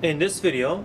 In this video,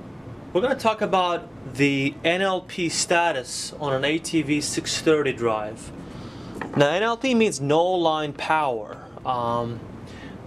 we're going to talk about the NLP status on an ATV 630 drive. Now, NLP means no line power. Um,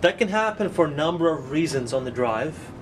that can happen for a number of reasons on the drive.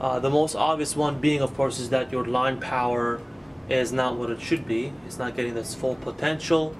Uh, the most obvious one being, of course, is that your line power is not what it should be. It's not getting this full potential,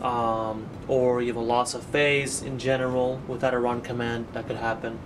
um, or you have a loss of phase in general without a run command. That could happen.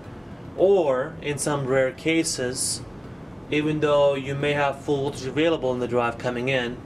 Or, in some rare cases, even though you may have full voltage available in the drive coming in,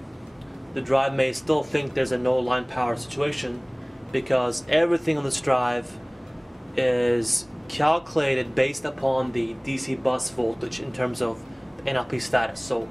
the drive may still think there's a no line power situation because everything on this drive is calculated based upon the DC bus voltage in terms of NLP status. So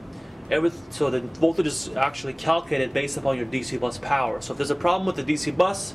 every so the voltage is actually calculated based upon your DC bus power. So if there's a problem with the DC bus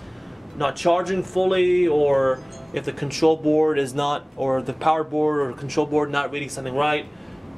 not charging fully or if the control board is not or the power board or control board not reading something right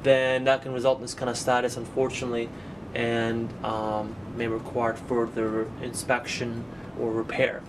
then that can result in this kind of status unfortunately and um, may require further inspection or repair.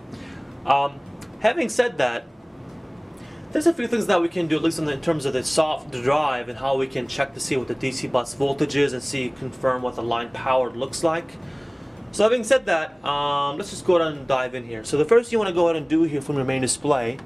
Um, having said that there's a few things that we can do at least in, terms of the soft drive and how we can check to see what the DC bus voltage is and see confirm what the line power looks like so having said that, um, let's just go ahead and dive in here. So the first thing you want to go ahead and do here from your main display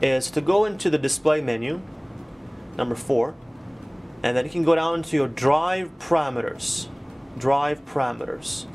is to go into the display menu, number four, and then you can go down to your drive parameters. Drive parameters.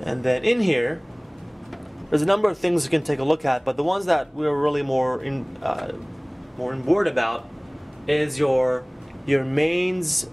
And then in here, there's a number of things you can take a look at, but the ones that we're really more in uh, more in board about is your your mains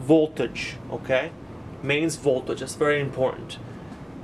voltage, okay? Mains voltage. That's very important.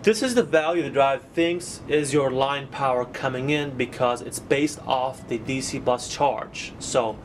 This is the value the drive thinks is your line power coming in because it's based off the DC bus charge. So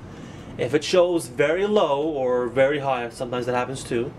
if it shows very low or very high, sometimes that happens too,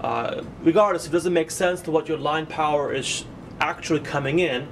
uh, regardless, if it doesn't make sense to what your line power is actually coming in,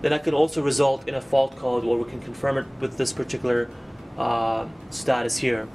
then that could also result in a fault code or we can confirm it with this particular uh, status here.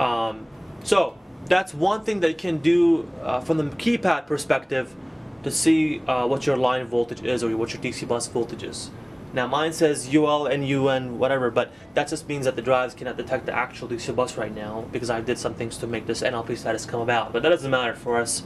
Um, so that's one thing that you can do uh, from the keypad perspective to see uh, what your line voltage is or what your DC bus voltage is. Now mine says UL and UN whatever, but that just means that the drives cannot detect the actual DC bus right now because I did some things to make this NLP status come about. But that doesn't matter for us,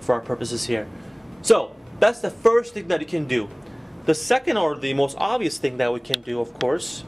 for our purposes here. So that's the first thing that you can do. The second or the most obvious thing that we can do, of course,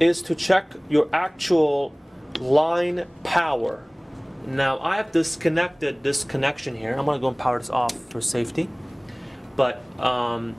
is to check your actual line power now I have disconnected this connection here. I'm to go and power this off for safety. But um,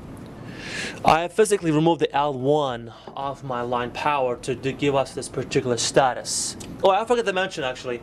I have physically removed the L1 off my line power to, to give us this particular status. Oh, I forgot to mention actually,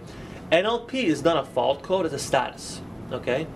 NLP is not a fault code, it's a status. Okay?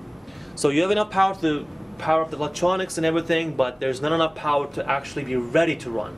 So you have enough power to power up the electronics and everything, but there's not enough power to actually be ready to run.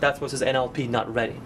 That's what says NLP not ready.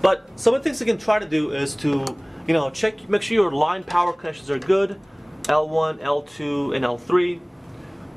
But some of the things you can try to do is to you know, check, make sure your line power connections are good, L1, L2, and L3.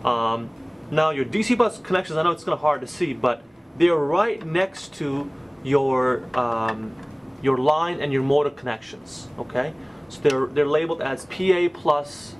Um, now your DC bus connections, I know it's kind of hard to see, but they're right next to your um, your line and your motor connections. Okay, so they're they're labeled as PA plus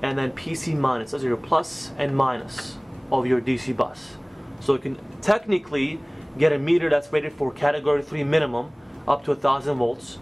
and then PC minus. Those are your plus and minus of your DC bus. So you can technically get a meter that's rated for category 3 minimum up to a thousand volts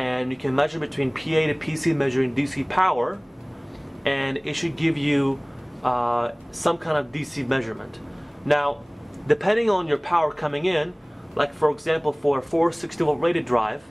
and you can measure between PA to PC measuring DC power and it should give you uh, some kind of DC measurement. Now, depending on your power coming in, like for example for a 460 volt rated drive,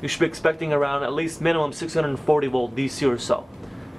you should be expecting around at least minimum 640 volt DC or so.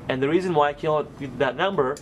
And the reason why I came up with that number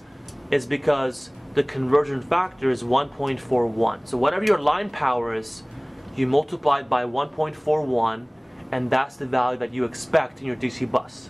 is because the conversion factor is 1.41. So whatever your line power is, you multiply by 1.41 and that's the value that you expect in your DC bus.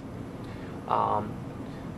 Um,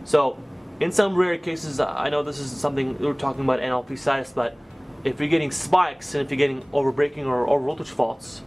so in some rare cases, I know this is something we're talking about NLP status, but if you're getting spikes and if you're getting overbraking or over voltage faults,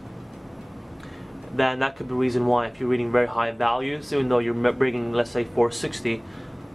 then that could be the reason why if you're reading very high values, even though you're bringing, let's say 460,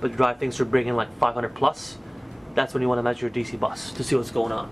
but drive things are bringing like 500 plus, that's when you want to measure your DC bus to see what's going on.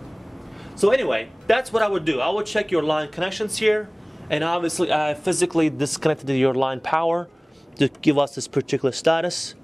So anyway, that's what I would do. I would check your line connections here, and obviously I physically disconnected your line power to give us this particular status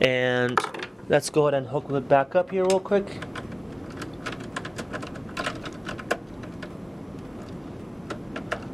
and let's go ahead and hook it back up here real quick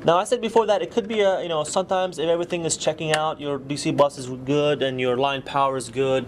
Now I said before that it could be a you know sometimes if everything is checking out, your DC bus is good and your line power is good,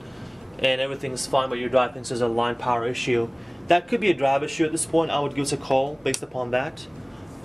and everything is fine, but your drive thinks there's a line power issue. That could be a drive issue at this point. I would give us a call based upon that.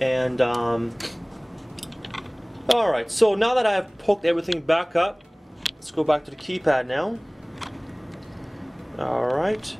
And um, all right, so now that I've poked everything back up, let's go back to the keypad now. All right.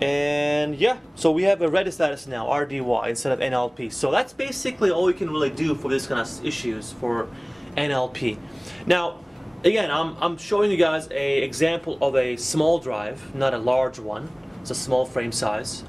And yeah, so we have a ready status now, RDY instead of NLP. So that's basically all you can really do for this kind of issues for NLP. Now, again, I'm, I'm showing you guys a example of a small drive, not a large one. It's a small frame size.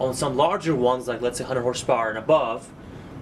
On some larger ones, like let's say 100 horsepower and above,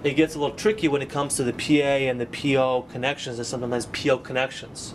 it gets a little tricky when it comes to the PA and the PO connections and sometimes PO connections.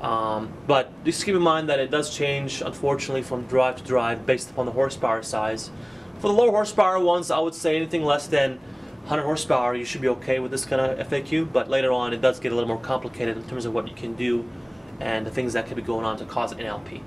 Um, but just keep in mind that it does change, unfortunately, from drive to drive based upon the horsepower size. For the lower horsepower ones, I would say anything less than 100 horsepower, you should be okay with this kind of FAQ. But later on, it does get a little more complicated in terms of what you can do and the things that could be going on to cause an NLP.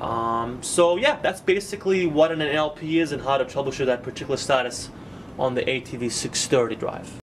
Um, so yeah, that's basically what an NLP is and how to troubleshoot that particular status on the ATV 630 drive.